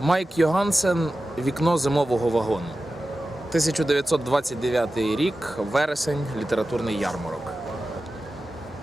Майк Йогансен Вікно зимового вагону. 1929 рік, вересень, літературний ярмарок.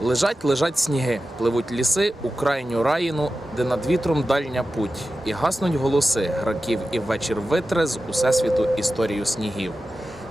Лежать, лежать сніги, пливуть ліси у крайню раїну, де над вітром дальня путь, і гаснуть голоси граків, і вечір витре з усесвіту історію снігів.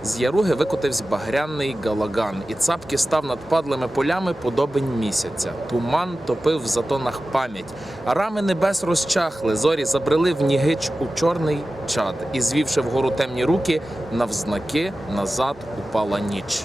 З яруги викотився багряний галаган, і цапки став над падлими полями подобень місяця. Туман топив в затонах пам'ять, рами небес розчахли, зорі забрели в нігич у чорний чад, і звівши вгору темні руки, навзнаки назад упала ніч.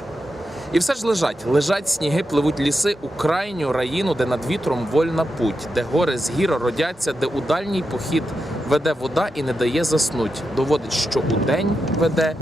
І все ж лежать, лежать сніги, пливуть ліси у крайню раїну, де над вітром вольна путь, де гори з гір родяться, де у дальній похід веде вода і не дає заснуть. Доводить, що удень веде,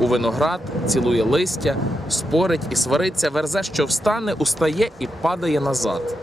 у виноград, цілує листя, спорить і свариться, верзе, що встане, устає і падає назад.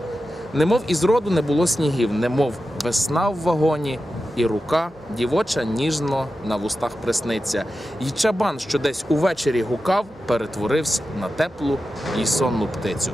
Немов із роду не було снігів, немов весна в вагоні, і рука дівоча ніжно на вустах присниться. І чабан, що десь увечері гукав, перетворився на теплу і сонну птицю.